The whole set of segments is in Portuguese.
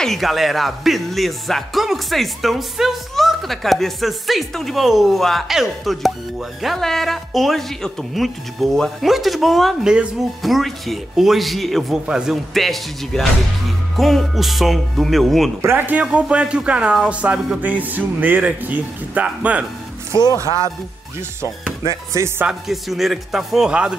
aí, galera, beleza? Como que vocês estão? Seus loucos da cabeça, vocês estão de boa? Eu tô de boa. Galera, hoje eu tô muito de boa, muito de boa mesmo, porque hoje eu vou fazer um teste de grave aqui com o som do meu Uno. Pra quem acompanha aqui o canal, sabe que eu tenho esse Uneira aqui, que tá, mano, forrado de som, né? Vocês sabem que esse Uneira aqui tá forrado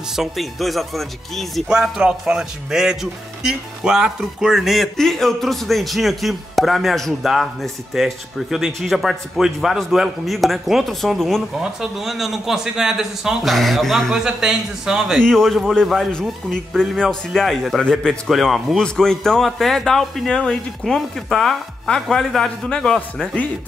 de som, tem dois alto-falantes de 15, quatro alto-falantes médio e quatro cornetas. E eu trouxe o Dentinho aqui pra me ajudar nesse teste, porque o Dentinho já participou de vários duelos comigo, né? Contra o som do Uno. Contra o som do Uno, eu não consigo ganhar desse som, cara. Alguma coisa tem desse som, velho. E hoje eu vou levar ele junto comigo pra ele me auxiliar aí, pra de repente escolher uma música ou então até dar a opinião aí de como que tá a qualidade do negócio, né? E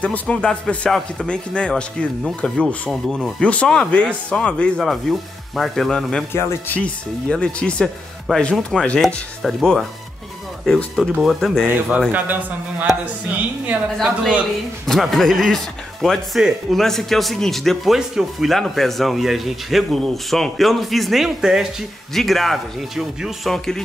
temos convidado especial aqui também que, né, eu acho que nunca viu o som do Uno. Viu só uma vez, só uma vez ela viu martelando mesmo, que é a Letícia. E a Letícia vai junto com a gente. Tá de boa? Tá de boa. Eu estou de boa também, Eu vou fala aí. ficar dançando de um lado assim e ela Mas fica a do outro. playlist. Uma playlist? Pode ser. O lance aqui é o seguinte: depois que eu fui lá no pezão e a gente regulou o som, eu não fiz nenhum teste de grave. A gente ouviu o som aquele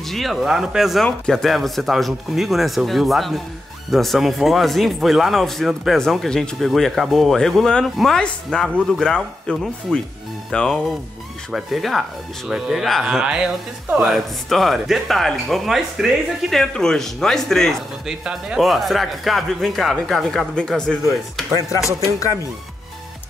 dia lá no pezão, que até você tava junto comigo, né? Você ouviu lá. Dançamos. Dançamos um forrozinho, foi lá na oficina do pezão que a gente pegou e acabou regulando. Mas na Rua do Grau eu não fui. Então bicho vai pegar, o bicho vai pegar. Ah, é outra Lá é história. outra história. Detalhe, vamos nós três aqui dentro hoje. Nós três. Eu vou deitar bem Ó, será que cabe? Vem cá, vem cá, vem cá, vem cá vocês dois. Pra entrar só tem um caminho.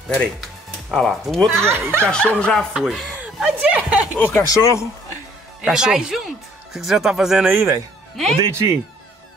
Pera aí. Olha lá, o outro, já- o cachorro já foi. Ô, Jack! Ô, cachorro, Ele Cachorro. vai junto. o que que você já tá fazendo aí, velho? Né? Ô, Dentinho,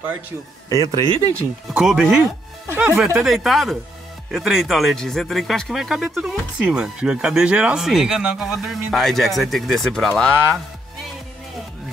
Partiu. entra aí, Dentinho. Coube aí? Ah, foi até deitado. Entra aí então, Letícia. Entra aí que eu acho que vai caber todo mundo. Acho que vai caber geral Não sim. liga não que eu vou dormir. Aí, Jack, você vai ter que descer pra lá.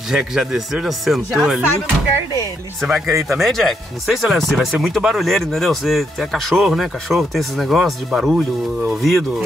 Jack já desceu, já sentou Já ali. sabe o lugar dele. Você vai querer ir também, Jack? Não sei se eu levo você, vai ser muito barulheiro, entendeu? Você é cachorro, né? Cachorro tem esses negócios de barulho, ouvido.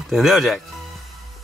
Entendeu, Jack?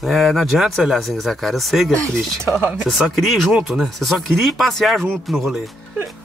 É, não adianta você olhar assim com essa cara, eu sei que é triste. Você só queria ir junto, né? Você só queria ir passear junto no rolê.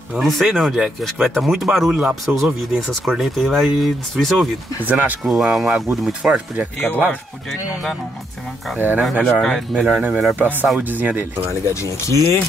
Eu não sei não, Jack. Acho que vai estar muito barulho lá pros seus ouvidos, hein? Essas cornetas aí vai destruir seu ouvido. Você não acha que um um agudo muito forte pro Jack ficar do Eu lado? acho que o Jack não dá não, mano. Ser mancado. É, né? Vai Melhor, né? ele. Melhor, né? Melhor pra saúdezinha dele. Dá uma ligadinha aqui,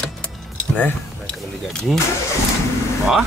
né? Dá aquela ligadinha. Ó,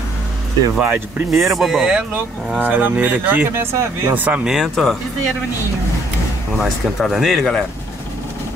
você vai de primeira, Cê bobão. é louco, Ah, funciona melhor aqui. que a minha. Lançamento, ó. Dizer. Vamos dar uma esquentada nele, galera.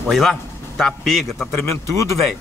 Olha lá. Tá pega, tá tremendo tudo, velho.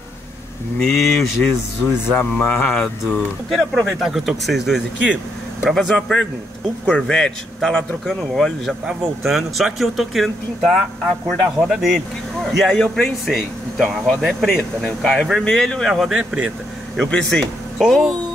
Meu Jesus amado. Eu queria aproveitar que eu tô com vocês dois aqui pra fazer uma pergunta. O Corvette tá lá trocando óleo, já tá voltando. Só que eu tô querendo pintar a cor da roda dele. cor? E aí eu pensei, então, a roda é preta, né? O carro é vermelho e a roda é preta. Eu pensei, ou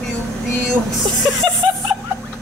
Meu Deus.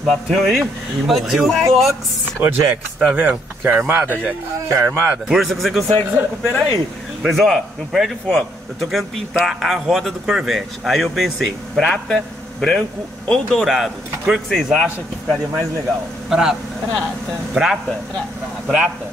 bateu aí e morreu. box. Ô Jack, você tá vendo? Que é armada, Jack? Que é armada? Força que você consegue se recuperar aí. Mas ó, não perde o foco. Eu tô querendo pintar a roda do Corvette. Aí eu pensei, prata, branco ou dourado. Que cor que vocês acham que ficaria mais legal? Prata. Prata. Prata? Prata. Prata?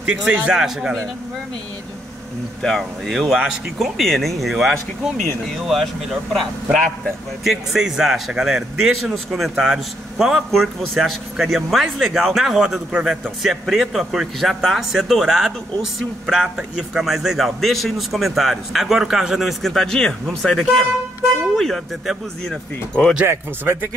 O que, que vocês acham, galera? com vermelho. Então, eu acho que combina, hein? Eu acho que combina. Eu acho melhor prata. Prata. O que, que vocês acham, galera? Deixa nos comentários qual a cor que você acha que ficaria mais legal na roda do Corvetão. Se é preto, a cor que já tá, se é dourado ou se um prata ia ficar mais legal. Deixa aí nos comentários. Agora o carro já deu uma esquentadinha? Vamos sair daqui, ó. Ui, ó, tem até buzina, filho. Ô, Jack, você vai ter que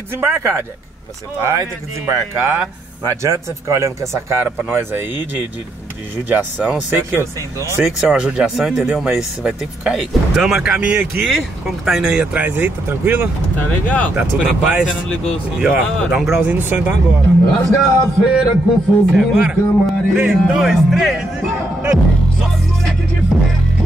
desembarcar, Jack. Você vai ter que Deus. desembarcar. Não adianta você ficar olhando com essa cara pra nós aí de, de, de judiação. Sei que, dono. sei que isso é uma judiação, entendeu? Mas você vai ter que ficar aí. Tamo a caminho aqui. Como que tá indo aí atrás aí? Tá tranquilo? Tá legal. Tá tudo Por na paz? Você não ligou o som. E tá ó, hora. vou dar um grauzinho no som então agora. As garrafeiras com E foguinho agora? no camarim. 3, 2, 3.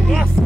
Nossa!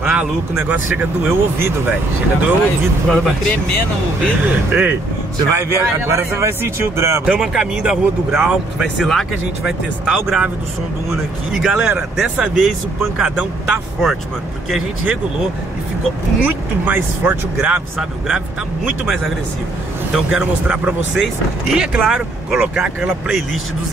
Maluco, o negócio chega a doer o ouvido, velho. Chega a doer o ouvido fica tremendo o ouvido. Ei, você vai ver, agora você vai sentir o drama. Estamos a caminho da Rua do Grau, que vai ser lá que a gente vai testar o grave do som do Uno aqui. E galera, dessa vez o pancadão tá forte, mano, porque a gente regulou e ficou muito mais forte o grave, sabe? O grave tá muito mais agressivo. Então quero mostrar pra vocês e, é claro, colocar aquela playlist dos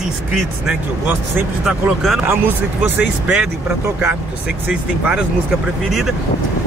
inscritos, né? Que eu gosto sempre de estar colocando a música que vocês pedem pra tocar, porque eu sei que vocês têm várias músicas preferidas.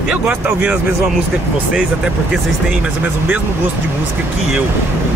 Eu gosto de estar ouvindo as mesmas músicas que vocês, até porque vocês têm mais ou menos o mesmo gosto de música que eu.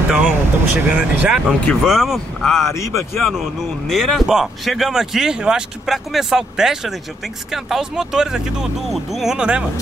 Então, estamos chegando ali já. Vamos que vamos. A Ariba aqui, ó, no, no Neira. Bom, chegamos aqui. Eu acho que para começar o teste, gente, eu tenho que esquentar os motores aqui do, do, do Uno, né, mano?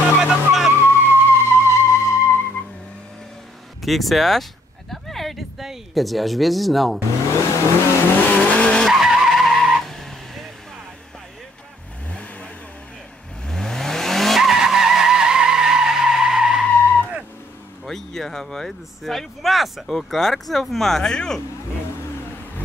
Tá, o que você acha? Vai dar merda isso daí. Quer dizer, às vezes não. Rapaz do céu. Saiu fumaça? Ô, claro que saiu fumaça. Saiu?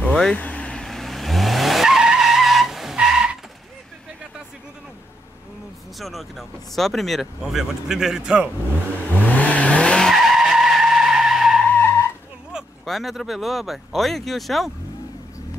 Oi. Tentei catar a segunda, não, funcionou aqui não. Só a primeira. Vamos ver, vamos de primeiro então. Ô, louco. Quase me atropelou, rapaz. Olha aqui o chão.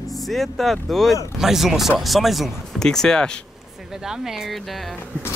Você tá doido. Mais uma só, só mais uma. O que que você acha? Você vai dar merda.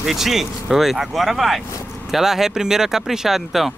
Leitinho, Oi. agora vai. Aquela ré primeira caprichada, então.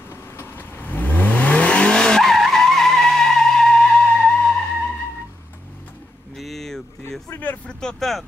Meu Deus. O primeiro fritou tanto.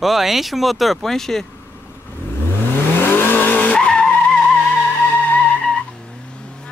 Ó, enche o motor, põe encher.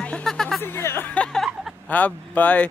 Aí, conseguiu. Rapaz.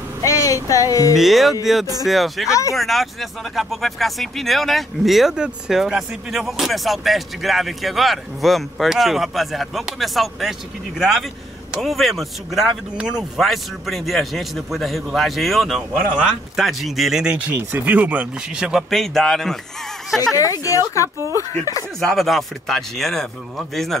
Eita, eita. Meu Deus do céu. Chega de burnout, né? Senão daqui a pouco vai ficar sem pneu, né? Meu Deus do céu. Ficar sem pneu, vamos começar o teste de grave aqui agora? Vamos, partiu. Vamos, rapaziada. Vamos começar o teste aqui de grave. Vamos ver, mano, se o grave do Uno vai surpreender a gente depois da regulagem aí ou não. Bora lá. Tadinho dele, hein, Dentinho? Você viu, mano? O bichinho chegou a peidar, né, mano? Chega ergueu o capu. Ele precisava dar uma fritadinha, né? Uma vez na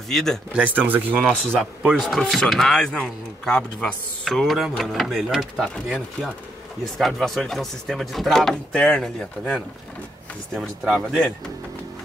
vida. Já estamos aqui com nossos apoios profissionais, né? Um cabo de vassoura, mano. É o melhor que tá tendo aqui, ó. E esse cabo de vassoura ele tem um sistema de trava interno ali, ó. Tá vendo? O sistema de trava dele.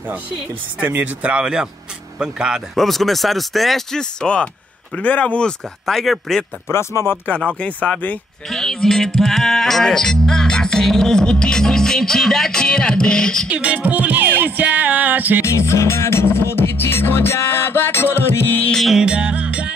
Ó, aquele sisteminha de trava ali, ó. Pancada. Vamos começar os testes. Ó, primeira música, Tiger Preta. Próxima moto do canal, quem sabe, hein? 15 reparte. Passei no vulto e fui sentir da tiradente. E vi polícia. Chega em cima do foguete, esconde a água colorida.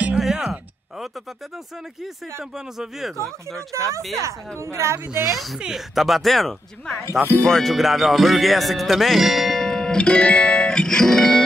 Aí, ó. A outra tá até dançando aqui, sem tampando os ouvidos. Como com que dor não de cabeça, dança com um grave desse? Tá batendo? Demais. Tá forte o grave, ó. Burguei essa aqui também.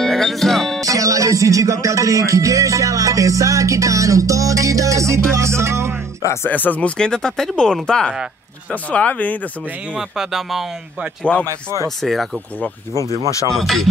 Pega a visão. Deixa ela decidir qual é o drink, deixa ela pensar que tá no toque da situação. Ah, essa- essas músicas ainda tá até de boa, não tá? Tá. Tá suave ainda essa música. Tem uma pra dar uma, um batidão Qual, mais qual forte? será que eu coloco aqui? Vamos ver, vamos achar uma aqui.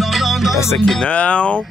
Essa aqui não.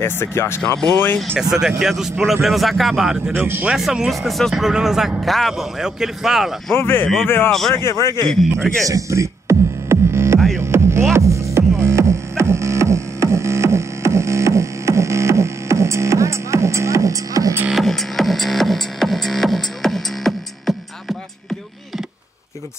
Essa aqui eu acho que é uma boa, hein? Essa daqui é dos problemas acabaram, entendeu? Com essa música, seus problemas acabam. É o que ele vala. Vamos ver, vamos ver, ó. Vergue, vergue, vergue. Aí,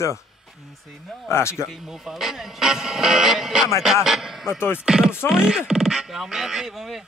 aconteceu? Não sei não, Acho acho que- que queimou o falante. Ah, mas tá. Mas tô escutando o som ainda. Aumenta aí, vamos ver.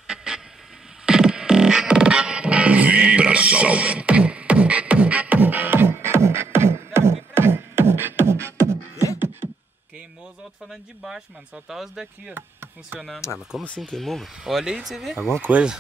Queimou os alto-falantes de baixo, mano. Só tá os daqui, ó. Funcionando. Ah, mas como assim queimou, mano? Olha aí pra você ver. Alguma coisa.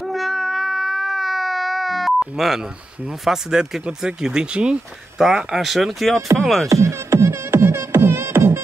Mano, não faço ideia do que aconteceu aqui. O dentinho tá achando que é alto-falante.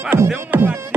Ah, deu uma batida.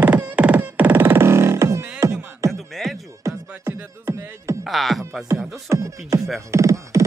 É dos médios, mano. É do médio? As batidas é dos médios. Ah, rapaziada, eu sou cupim de ferro. né?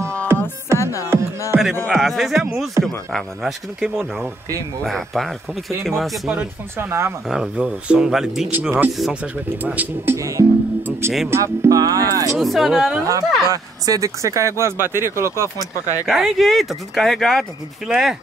Nossa, não, não. Pera aí, não, ah, às vezes é a música, mano. Ah, mano, eu acho que não queimou, não. Queimou. Ah, para, como que vai Queimou queimar assim? parou mano? de funcionar, mano. Ah, meu, o som vale 20 mil reais. Esse som você acha que vai queimar assim? Queima. Não queima. Rapaz. Funcionando não tá. Rapaz. Você, você carregou as baterias, colocou a fonte pra carregar? Carreguei, tá tudo carregado, tá tudo filé.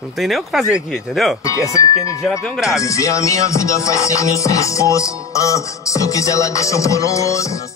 Não tem nem o que fazer aqui, entendeu? Porque essa do Kennedy ela tem um grave. Viver a minha vida faz 100 mil sem esforço. ah. se eu quiser, ela deixa eu pôr no osso.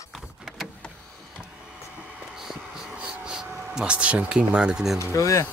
Nossa, tá cheirando queimado aqui dentro. Deixa eu ver.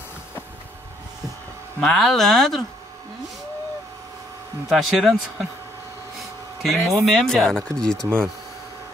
Malandro. Não tá cheirando só. não. Queimou mesmo, Ah, viado. não acredito, mano.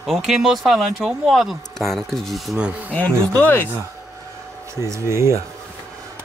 Ou queimou os falantes ou o módulo. Tá, não acredito, mano. Um dos dois. Vocês veem aí, ó.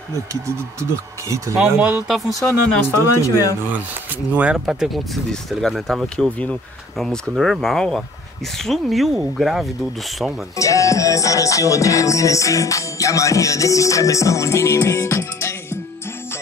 Tudo aqui, tudo, tudo ok, tá Mas ligado? o módulo tá funcionando, é os falantes mesmo. mano. Não era pra ter acontecido isso, tá ligado? Nós tava aqui ouvindo uma música normal, ó. E sumiu o grave do, do som, mano. Só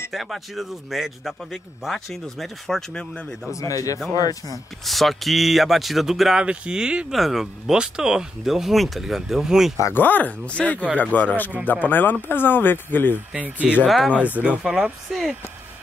tem a batida dos médios. Dá pra ver que bate ainda. Os médios é forte mesmo, né, velho? Dá Os um médios é forte, mano. Só que a batida do grave aqui, mano, bostou. Deu ruim, tá ligado? Deu ruim. Agora? Não sei o que agora? que agora. Acho que vai dá pra nós ir lá no pezão ver o que, que ele Tem que ir fizer lá, pra nós, que eu vou falar pra você.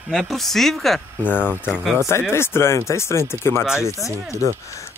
Não é possível, cara. Não, então. Tá, tá estranho, tá estranho ter queimado Tá desse jeito assim, entendeu?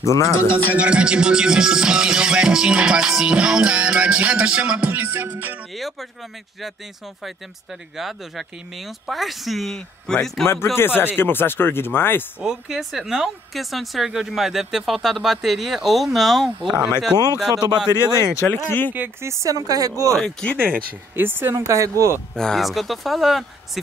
Do nada. Bota fé agora catbook, fecha o som e não vete no passinho. Não dá, não adianta, chama a polícia porque eu não. Eu, particularmente, já tenho som faz tempo, você tá ligado? Eu já queimei uns parcinhos. Por Mas, que mas eu, por que que você acha que? Você acha que eu ergui demais? Ou porque você. Não questão de ser ergueu demais, deve ter faltado bateria, ou não. Ou Ah, mas como que faltou bateria, coisa. Dente? Olha É, aqui. porque isso você não carregou. Olha aqui, Dente. Isso você não carregou. Ah. Isso que eu tô falando. Se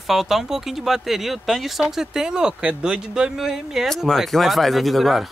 faltar um pouquinho de bateria, o tanto de som que você tem, louco, é doido de 2 mil RMS. Mano, o que nós faz metros vida agora?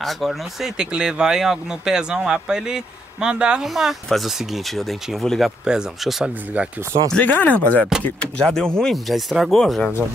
Agora não sei, tem que levar em algo no pezão lá pra ele mandar arrumar. Vou fazer o seguinte, ô Dentinho, eu vou ligar pro Pezão. Deixa eu só desligar aqui o som. Desligar, né, rapaziada? Porque já deu ruim, já estragou, já, já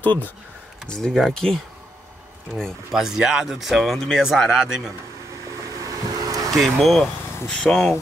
tudo. Desligar aqui. Aí, Rapaziada do céu, eu ando meio azarado, hein, mano. Queimou o som.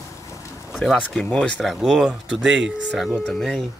Sei lá se queimou, estragou. Today estragou também.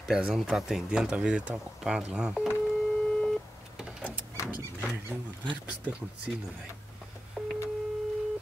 O Pezão não tá atendendo, talvez ele tá ocupado lá. Que hein, mano? Isso ter acontecido, velho.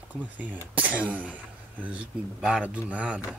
Como assim, velho? Bara do nada.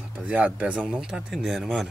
Rapaziada, o Pezão não tá atendendo, mano.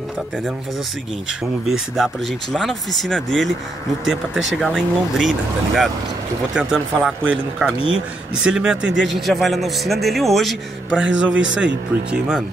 Não tá atendendo, vamos fazer o seguinte. Vamos ver se dá pra gente ir lá na oficina dele no tempo até chegar lá em Londrina, tá ligado? Eu vou tentando falar com ele no caminho. E se ele me atender, a gente já vai lá na oficina dele hoje pra resolver isso aí. Porque, mano,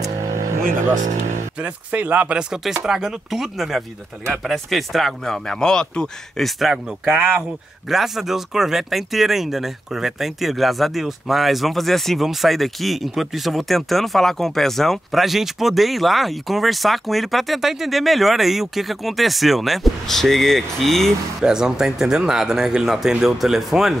ruim o negócio aqui. Parece que, sei lá, parece que eu tô estragando tudo na minha vida, tá ligado? Parece que eu estrago minha, minha moto, eu estrago meu carro. Graças a Deus o Corvette tá inteiro ainda, né? O Corvette tá inteiro, graças a Deus. Mas vamos fazer assim, vamos sair daqui. Enquanto isso, eu vou tentando falar com o Pezão pra gente poder ir lá e conversar com ele pra tentar entender melhor aí o que que aconteceu, né? Cheguei aqui, o Pezão não tá entendendo nada, né? Que ele não atendeu o telefone.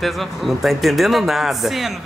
Pezão, Não tá entendendo o que tá nada. acontecendo,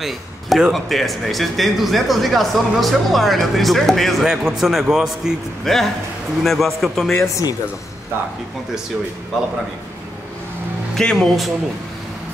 velho? Eu, acontece, velho? Vocês têm 200 ligações no meu celular, né? Eu tenho certeza. né, aconteceu um negócio que, Né? um negócio que eu tô meio assim, Pezão. Tá, o que aconteceu aí? Fala pra mim. Queimou o som do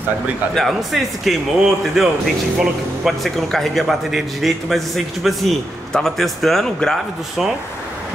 Tá de brincadeira. Não, não sei se queimou, entendeu? A gente falou que pode ser que eu não carreguei a bateria direito, mas eu sei que, tipo assim, tava testando o grave do som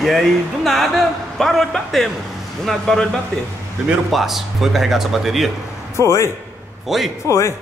e aí, do nada, parou de bater, mano. Do nada parou de bater. Primeiro passo, foi carregado essa bateria? Foi, Foi? foi.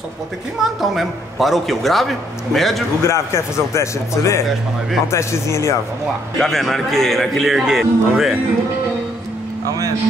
Só pode ter queimado então mesmo. Parou o quê? O grave? O médio? O grave, quer fazer um teste ali pra você fazer um ver? teste pra nós ver? Dá um testezinho ali, ó. Vamos lá. Tá vendo? Na hora que, na hora que ele erguer. Vamos ver. Aumenta.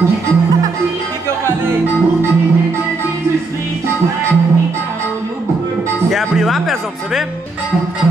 O que, que eu falei? Quer abrir lá, Pezão, pra você ver?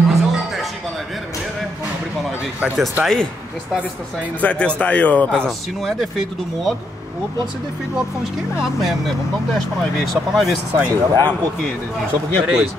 Fazer um testinho pra nós ver primeiro, né? Vamos abrir pra nós ver. Vai testar aí? testar, ver se tá saindo. Você vai testar aí, ô, Ah, Pezão? se não é defeito do modo, ou pode ser defeito do alto-falante queimado mesmo, né? Vamos dar um teste pra nós ver, só pra nós ver se tá saindo. Abre um pouquinho, só um pouquinho a coisa.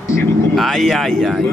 Ai, ai, ai.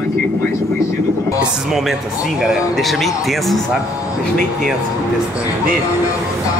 Esses momentos assim, galera, deixa meio tenso, sabe? Deixa meio tenso testando ali.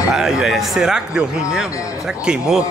Ai, ai. Será que deu ruim mesmo? Será que queimou?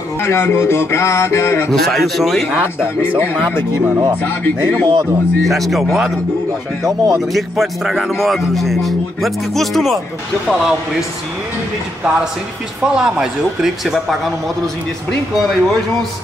Não saiu o som aí? Nada, não saiu nada aqui, mano, ó. Nem no ó. Você acha que é o módulo? Tô achando que é o módulo, O que, que pode estragar no módulo, gente? Quanto que custa o módulo? Se eu falar o preço assim, de cara assim é difícil de falar, mas eu creio que você vai pagar no módulozinho desse brincando aí hoje uns,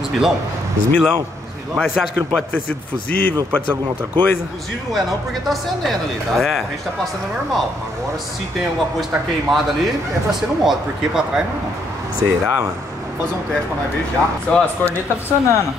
uns milão. Os milão. Mas você acha que não pode ter sido fusível? Pode ser alguma outra coisa? Inclusive não é não porque tá acendendo ali, tá? É. A gente tá passando normal. Agora se tem alguma coisa que tá queimada ali, é pra ser no modo, porque pra trás não. não. Será, mano? Vamos fazer um teste pra nós ver já. Ó, as cornetas tá funcionando.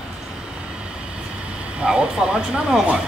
Ah, alto-falante não é não, mano.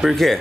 Por quê?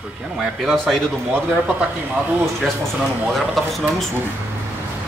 Porque não é. Pela saída do módulo era pra estar queimado, se estivesse funcionando o módulo, era pra estar funcionando no sub.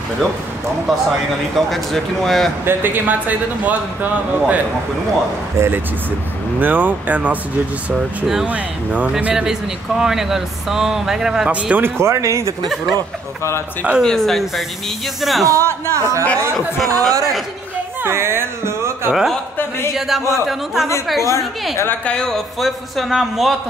Entendeu? Então não tá saindo ali, então quer dizer que não é Deve ter queimado a saída do módulo, então, meu é pé. uma coisa no módulo. É, Letícia, não é nosso dia de sorte Não hoje. é. Não é Primeira vez o unicórnio, agora o som, vai gravar dia. Nossa, vídeo. tem unicórnio ainda que não furou. Vou falar pra você, porque sai de perto de mim e desgrama. Não, Sai a moto não fora. tava perto de ninguém, não. Você é louco, Hã? a moto também. No dia da moto eu não tava perto de unicórnio, ninguém. Ela caiu, foi funcionar a moto,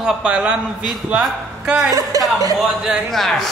rapaz, lá no vídeo lá, caiu com a moto, já encaixou.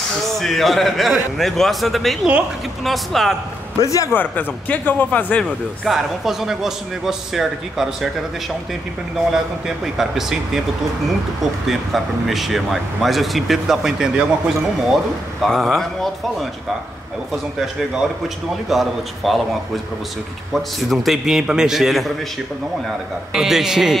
Senhora, é mesmo? O negócio anda bem louco aqui pro nosso lado. Mas e agora, Pezão? O que, que eu vou fazer, meu Deus? Cara, vamos fazer um negócio, um negócio certo aqui, cara. O certo era deixar um tempinho pra me dar uma olhada com o tempo aí, cara. Porque sem tempo eu tô com muito pouco tempo, cara, pra me mexer, Mike. Mas assim, pelo que dá pra entender, é alguma coisa no modo, tá? Aham. Não é no alto-falante, tá? Aí eu vou fazer um teste legal e depois te dou uma ligada. Vou te falar alguma coisa pra você, o que, que pode ser. Preciso de um tempinho aí pra mexer, Tem né? pra mexer, pra dar uma olhada, cara. Eu deixei.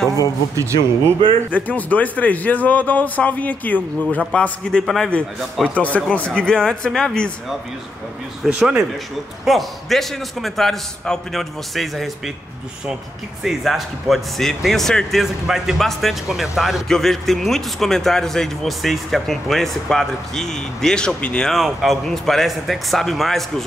Eu vou, vou pedir um Uber. Daqui uns dois, três dias eu dou um salvinho aqui. Eu, já passo aqui daí pra nós ver. Ou então se você conseguir ver antes, você me avisa. Eu aviso, eu aviso. Fechou, nego? Fechou. Bom, deixa aí nos comentários a opinião de vocês a respeito do som. O que, que vocês acham que pode ser? Tenho certeza que vai ter bastante comentário, porque eu vejo que tem muitos comentários aí de vocês que acompanham esse quadro aqui e deixam opinião. Alguns parecem até que sabem mais que os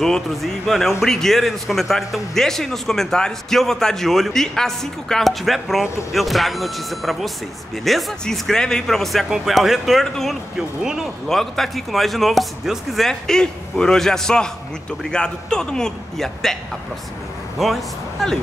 outros. E, mano, é um brigueiro aí nos comentários. Então deixa aí nos comentários que eu vou estar de olho. E assim que o carro estiver pronto, eu trago notícia pra vocês, beleza? Se inscreve aí pra você acompanhar o retorno do Uno, porque o Uno logo tá aqui com nós de novo, se Deus quiser. E por hoje é só. Muito obrigado todo mundo e até a próxima. É nóis, valeu.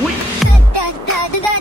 Fui. da